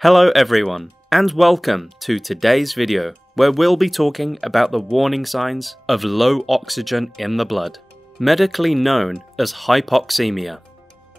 Hello everyone, and welcome to today's video, where we'll be talking about the warning signs of low oxygen in the blood, medically known as hypoxemia.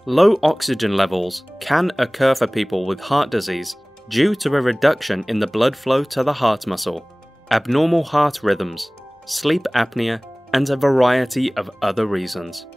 Low oxygen levels can occur for people with heart disease due to a reduction in the blood flow to the heart muscle, abnormal heart rhythms, sleep apnea, and a variety of other reasons.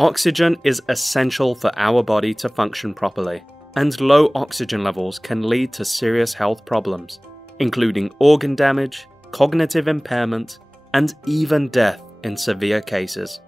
Oxygen is essential for our body to function properly, and low oxygen levels can lead to serious health problems, including organ damage, cognitive impairment, and even death in severe cases.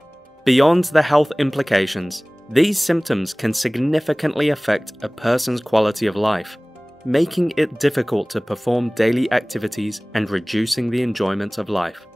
Beyond the health implications, these symptoms can significantly affect a person's quality of life, making it difficult to perform daily activities and reducing the enjoyment of life.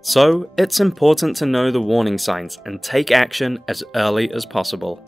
So, it's important to know the warning signs and take action as early as possible.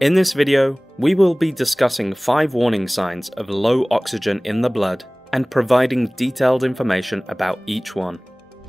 In this video, we will be discussing 5 warning signs of low oxygen in the blood and providing detailed information about each one.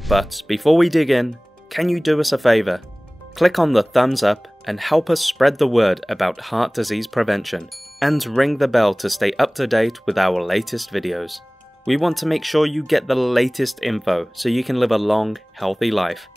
But before we dig in, can you do us a favour? Click on the thumbs up and help us spread the word about heart disease prevention, and ring the bell to stay up to date with our latest videos. We want to make sure you get the latest info so you can live a long, healthy life.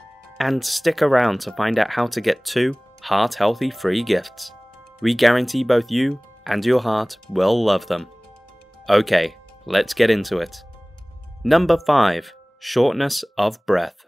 And stick around to find out how to get two heart healthy free gifts. We guarantee both you and your heart will love them. Okay, let's get into it. Number 5 Shortness of breath.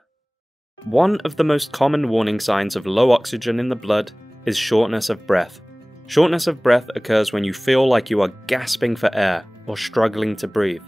One of the most common warning signs of low oxygen in the blood is shortness of breath. Shortness of breath occurs when you feel like you are gasping for air or struggling to breathe.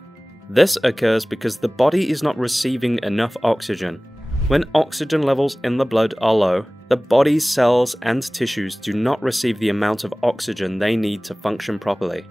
This occurs because the body is not receiving enough oxygen. When oxygen levels in the blood are low, the body's cells and tissues do not receive the amount of oxygen they need to function properly.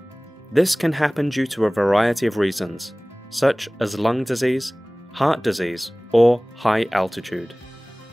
This can happen due to a variety of reasons, such as lung disease, heart disease, or high altitude.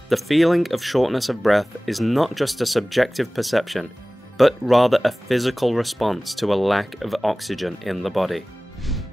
The feeling of shortness of breath is not just a subjective perception, but rather a physical response to a lack of oxygen in the body.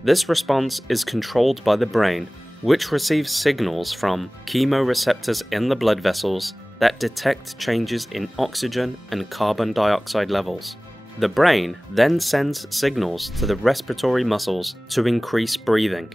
This response is controlled by the brain, which receives signals from chemoreceptors in the blood vessels that detect changes in oxygen and carbon dioxide levels. The brain then sends signals to the respiratory muscles to increase breathing.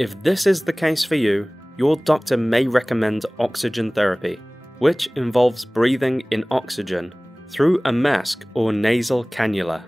If this is the case for you, your doctor may recommend oxygen therapy, which involves breathing in oxygen through a mask or nasal cannula.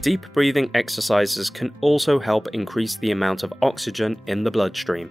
Deep breathing exercises can also help increase the amount of oxygen in the bloodstream.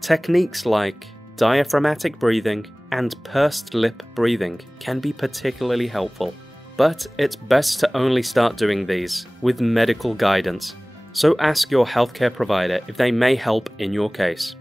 Techniques like diaphragmatic breathing and pursed lip breathing can be particularly helpful, but it's best to only start doing these with medical guidance, so ask your healthcare provider if they may help in your case.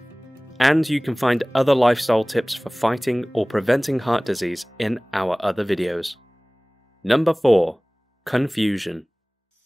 And you can find other lifestyle tips for fighting or preventing heart disease in our other videos. Number 4. Confusion.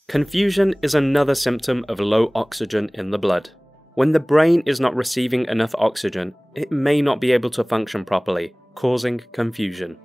Confusion is another symptom of low oxygen in the blood. When the brain is not receiving enough oxygen, it may not be able to function properly, causing confusion.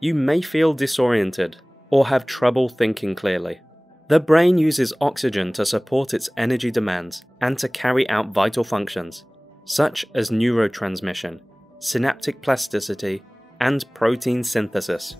You may feel disoriented or have trouble thinking clearly. The brain uses oxygen to support its energy demands and to carry out vital functions, such as neurotransmission, synaptic plasticity, and protein synthesis.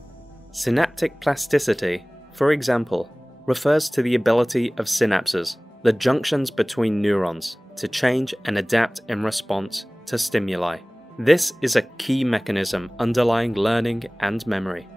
Synaptic plasticity, for example, refers to the ability of synapses, the junctions between neurons, to change and adapt in response to stimuli. This is a key mechanism underlying learning and memory.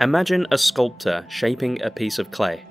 Imagine a sculptor shaping a piece of clay.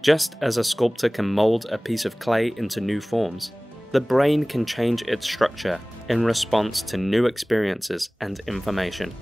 Just as a sculptor can mold a piece of clay into new forms, the brain can change its structure in response to new experiences and information.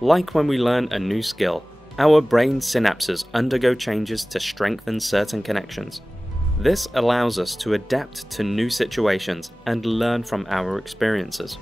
Like when we learn a new skill, our brain synapses undergo changes to strengthen certain connections. This allows us to adapt to new situations and learn from our experiences.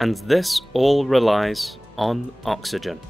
And this all relies on oxygen.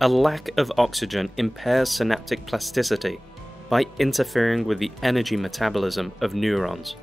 A lack of oxygen impairs synaptic plasticity by interfering with the energy metabolism of neurons.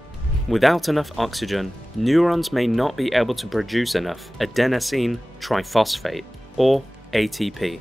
Without enough oxygen, neurons may not be able to produce enough adenosine triphosphate, or ATP,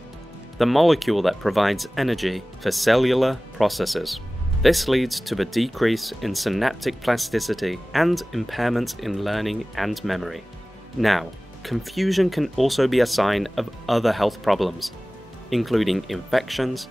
the molecule that provides energy for cellular processes. This leads to a decrease in synaptic plasticity and impairment in learning and memory. Now, confusion can also be a sign of other health problems, including infections,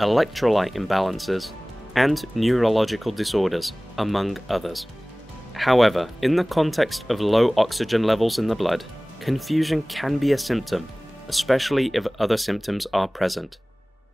electrolyte imbalances, and neurological disorders, among others. However, in the context of low oxygen levels in the blood, confusion can be a symptom, especially if other symptoms are present.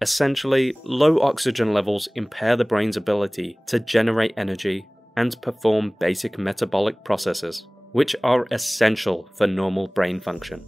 Essentially, low oxygen levels impair the brain's ability to generate energy and perform basic metabolic processes, which are essential for normal brain function.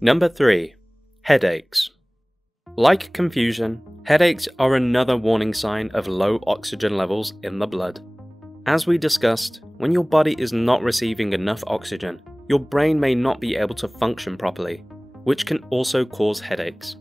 Number 3. Headaches. Like confusion, headaches are another warning sign of low oxygen levels in the blood. As we discussed, when your body is not receiving enough oxygen, your brain may not be able to function properly, which can also cause headaches.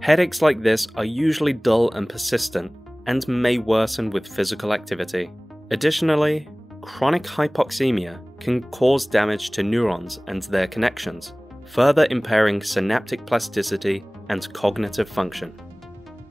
Headaches like this are usually dull and persistent and may worsen with physical activity. Additionally, chronic hypoxemia can cause damage to neurons and their connections, further impairing synaptic plasticity and cognitive function.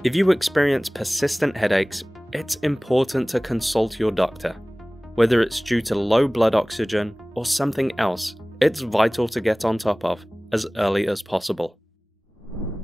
If you experience persistent headaches, it's important to consult your doctor. Whether it's due to low blood oxygen or something else, it's vital to get on top of as early as possible.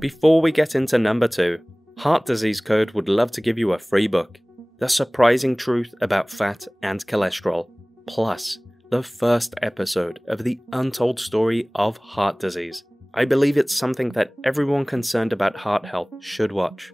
Before we get into number 2, Heart Disease Code would love to give you a free book, The Surprising Truth About Fat and Cholesterol, plus the first episode of the untold story of heart disease. I believe it's something that everyone concerned about heart health should watch.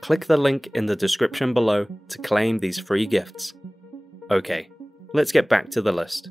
Click the link in the description below to claim these free gifts. Okay, let's get back to the list.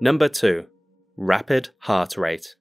Number 2. Rapid heart rate.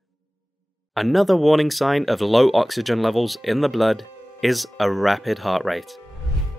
Another warning sign of low oxygen levels in the blood is a rapid heart rate.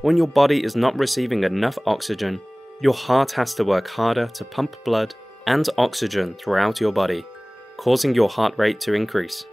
When your body is not receiving enough oxygen, your heart has to work harder to pump blood and oxygen throughout your body, causing your heart rate to increase.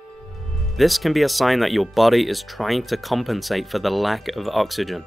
This can be a sign that your body is trying to compensate for the lack of oxygen.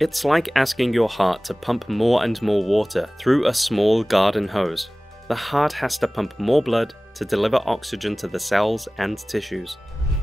It's like asking your heart to pump more and more water through a small garden hose. The heart has to pump more blood to deliver oxygen to the cells and tissues.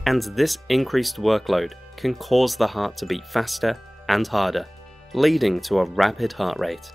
And this increased workload can cause the heart to beat faster and harder, leading to a rapid heart rate.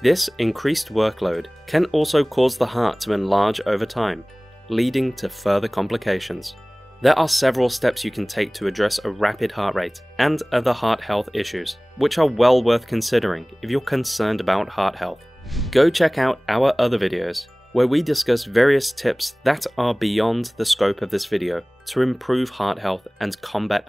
This increased workload can also cause the heart to enlarge over time, leading to further complications. There are several steps you can take to address a rapid heart rate and other heart health issues, which are well worth considering if you're concerned about heart health. Go check out our other videos where we discuss various tips that are beyond the scope of this video to improve heart health and combat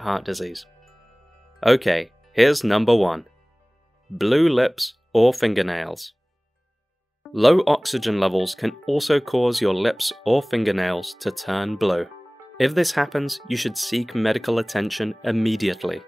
heart disease. Okay, here's number one. Blue lips or fingernails. Low oxygen levels can also cause your lips or fingernails to turn blue. If this happens, you should seek medical attention immediately.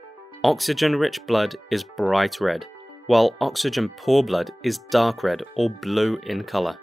Oxygen-rich blood is bright red, while oxygen-poor blood is dark red or blue in colour.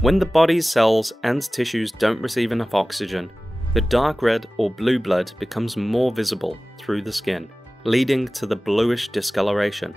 When the body's cells and tissues don't receive enough oxygen, the dark red or blue blood becomes more visible through the skin, leading to the bluish discoloration.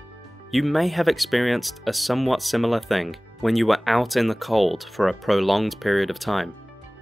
You may have experienced a somewhat similar thing when you were out in the cold for a prolonged period of time.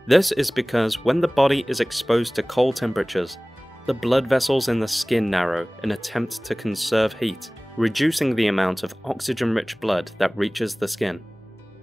This is because when the body is exposed to cold temperatures, the blood vessels in the skin narrow in attempt to conserve heat, reducing the amount of oxygen-rich blood that reaches the skin.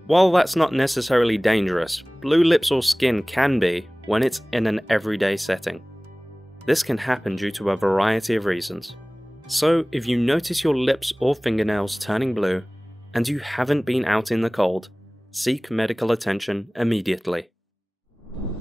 While that's not necessarily dangerous, blue lips or skin can be when it's in an everyday setting. This can happen due to a variety of reasons. So, if you notice your lips or fingernails turning blue, and you haven't been out in the cold, seek medical attention immediately.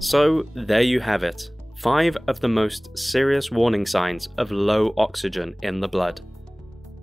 So, there you have it 5 of the most serious warning signs of low oxygen in the blood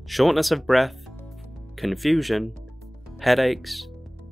shortness of breath, confusion, headaches,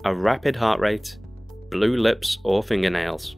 a rapid heart rate, blue lips or fingernails.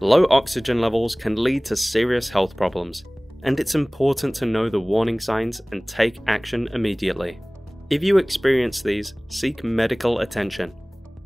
Low oxygen levels can lead to serious health problems, and it's important to know the warning signs and take action immediately. If you experience these, seek medical attention.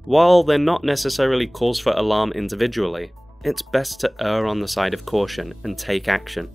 While they're not necessarily cause for alarm individually, it's best to err on the side of caution and take action.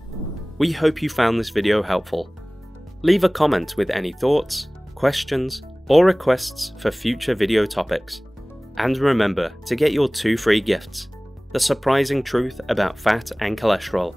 We hope you found this video helpful. Leave a comment with any thoughts, questions, or requests for future video topics. And remember to get your two free gifts The Surprising Truth About Fat and Cholesterol,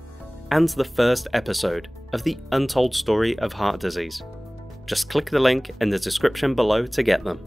and the first episode of The Untold Story of Heart Disease. Just click the link in the description below to get them.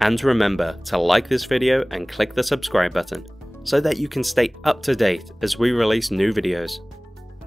And remember to like this video and click the subscribe button so that you can stay up to date as we release new videos.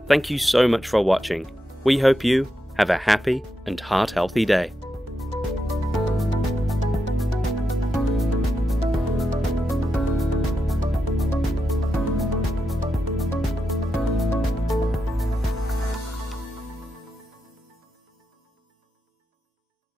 Thank you so much for watching. We hope you Have a happy and heart healthy day.